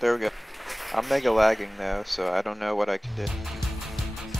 There we go. I'm mega lagging now, so I don't know what I can do.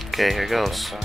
Okay, here goes. Oh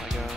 my god.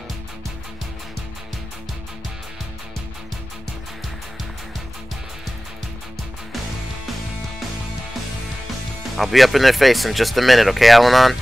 I'll be up in their face in just a minute, okay, Alanon?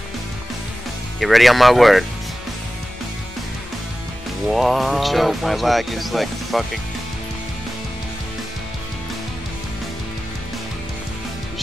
Get ready on my word. What? Yo, my lag is like fucking.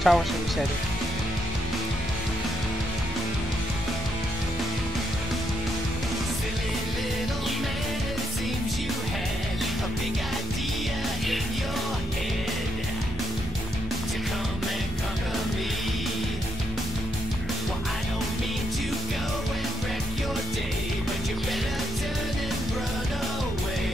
Star Wars en serio.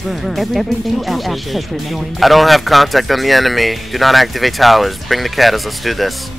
Set. Everything to Ash has. I don't have contact on the enemy. Do not activate towers. Bring the catters. Let's do this.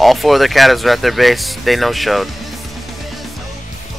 All four of the catters are at their base. They no showed.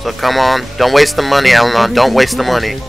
So come on. Don't waste the money, Alanon. Don't waste the money.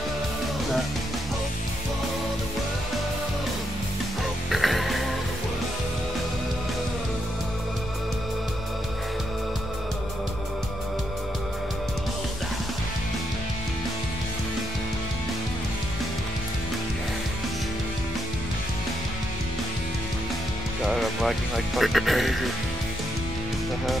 Lagging like fucking crazy. What the hell?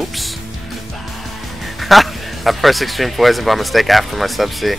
Oops. I pressed extreme poison by mistake after my sub C.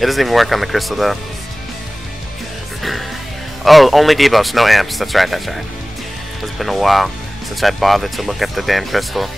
It doesn't even work on the crystal though. oh, only debuffs, no amps. That's right, that's right. It's been a while since I bothered to look at the damn crystal.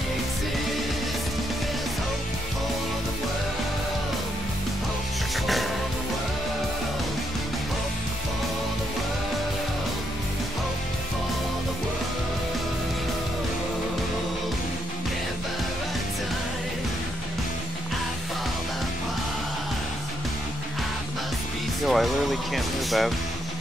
Yo, I literally can't move out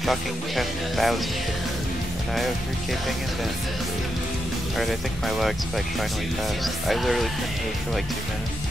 fucking 10,000 and I have 3k ping then. Alright, I think my lag spike finally passed. I literally couldn't move for like 2 minutes.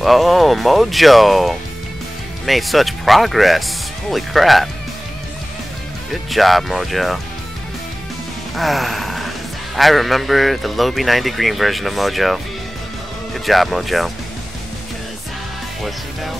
Oh, Mojo! Made such progress. Holy crap. Good job, Mojo. Ah, I remember the Lobby 90 green version of Mojo. Good job, Mojo. What's he now?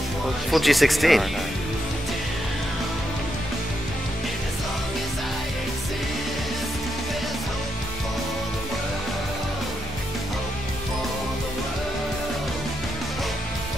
Full G16. Oh, no.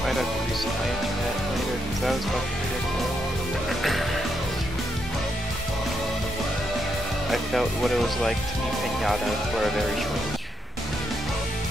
Might have to reset my internet later because that was fucking ridiculous. I felt what it was like to be pinata for a very short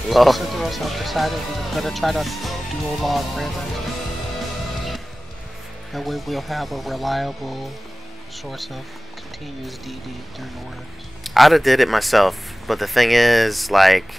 Well, So throw us off the side and we're gonna try to dual log grandmaster. That way we'll have a reliable source of continuous DD during the worms. I'd have did it myself, but the thing is, like,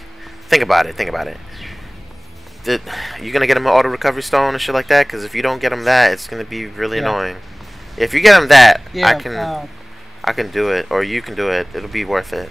think about it, think about it. Did, you gonna get him an auto recovery stone and shit like that? Because if you don't get him that, it's gonna be really Yeah. annoying. If you get him that, Yeah, I can, um, I can do it, or you can do it. It'll be worth it.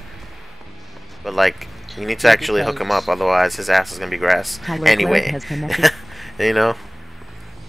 But like, you need to actually hook him up, otherwise his ass is gonna be grass. Tyler Cleric Anyway, you know.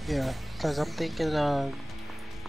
yeah, because I'm thinking um,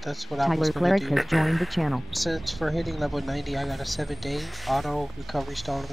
that's what I was gonna Cleric do. has joined the channel. Since for hitting level 90, I got a 7 day auto recovery stone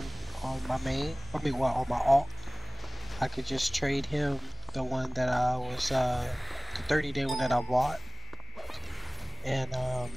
on my main. I mean, well, on my alt. I could just trade him the one that I was, uh, the 30 day one that I bought. And, um,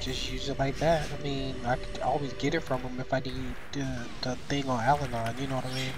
just use it like that. I mean, I could always get it from him if I need the, the thing on Alanon, you know what I mean?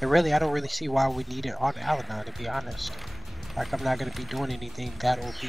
And really, I don't really see why we need it on Alanon, to be honest. Like, I'm not gonna be doing anything that OP.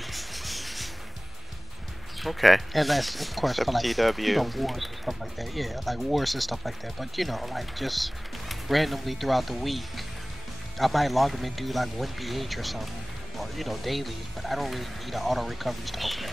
Okay. Unless, of course, for like, TW. you know, wars and stuff like that. Yeah, like wars and stuff like that. But, you know, like, just randomly throughout the week, I might log them and do, like, 1BH or something. Or you know dailies, but I don't really need an auto recovery for that.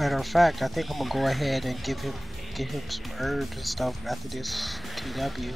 Matter of fact, I think I'm gonna go ahead and give him give him some herbs and stuff after this TW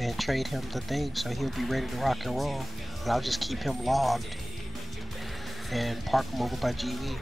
and trade him the thing so he'll be ready to rock and roll. And I'll just keep him logged and park him over by GV.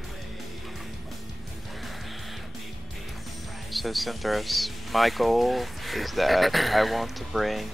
So Syntheros, my goal is that I want to bring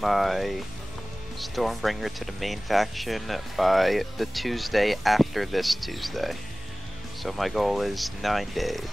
my Stormbringer to the main faction by the Tuesday after this Tuesday. So my goal is 9 days.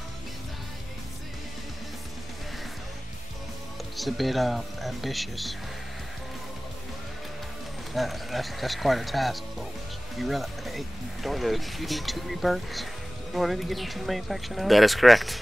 It's a bit um, ambitious. That, that's that's quite a task, folks. You realize hey, don't It is. you need two rebirths in order to get into the main faction now? That is correct.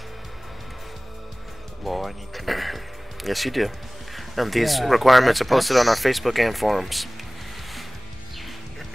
Well, I need to. Yes, you do. And these Yeah, requirements that- are posted on our Facebook and forums.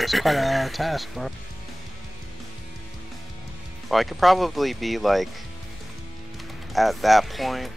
It's quite a uh, task, bro. Well, I could probably be like at that point.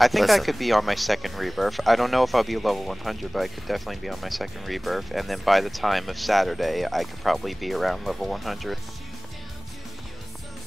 I think I could be on my second rebirth. I don't know if I'll be level 100, but I could definitely be on my second rebirth. And then by the time of Saturday, I could probably be around level 100.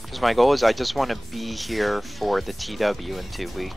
Because my goal is I just want to be here for the TW in two weeks.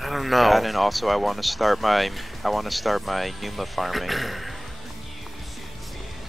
I don't That know. and also I want to start my I want to start my Numa farming.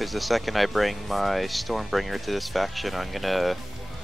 Because the second I bring my Stormbringer to this faction, I'm gonna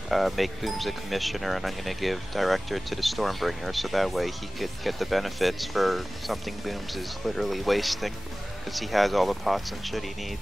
uh, make Booms a commissioner, and I'm gonna give Director to the Stormbringer, so that way he could get the benefits for something Booms is literally wasting, because he has all the pots and shit he needs.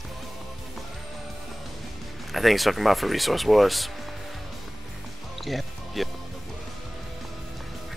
I think he's talking about for Resource Wars. Yeah. Yeah.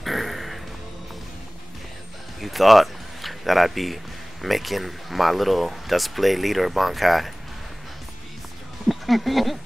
You thought that I'd be making my little display leader Bankai. I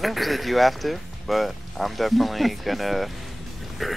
never said you have to, but I'm definitely gonna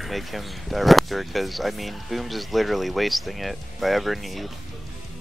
make him director because I mean, Booms is literally wasting it. If I ever need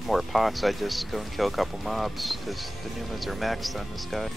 more pots, I just go and kill a couple mobs because the Numas are maxed on this guy.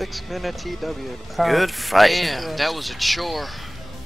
Six minute TW. Good fight. Damn, that was a chore.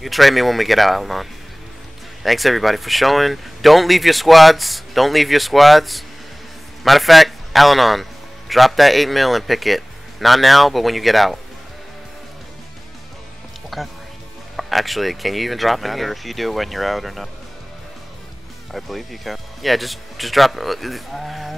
You trade me when we get out, Alon. Thanks everybody for showing. Don't leave your squads. Don't leave your squads. Matter of fact, Alanon, drop that 8 mil and pick it. Not now, but when you get out. Okay. Actually, can you even drop Doesn't it matter here? if you do it when you're out or not. I believe you can. Yeah, just just drop. uh,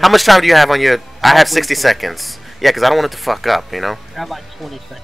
How much time do you have on your? I have 60 seconds. Yeah, because I don't want it to fuck up, you know? I have like 20 seconds.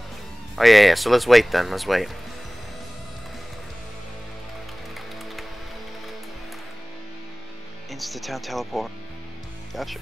Oh, yeah, yeah. So let's wait then. Let's wait. Insta-town teleport. Gotcha.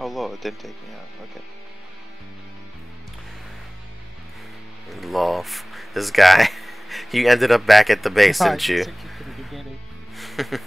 Oh lord, it didn't take me out. Okay. Love. This guy. You ended up back at the base, didn't you? Took to the beginning.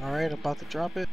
Alright, I'm about to drop it.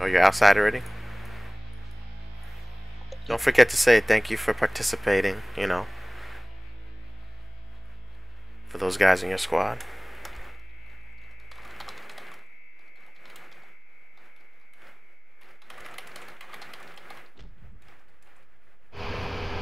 Oh, you're outside already? Don't forget to say thank you for participating, you know. For those guys in your squad.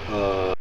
Uh,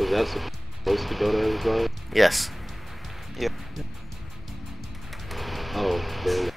was that supposed to go to everybody? Yes. Yep. Oh, okay.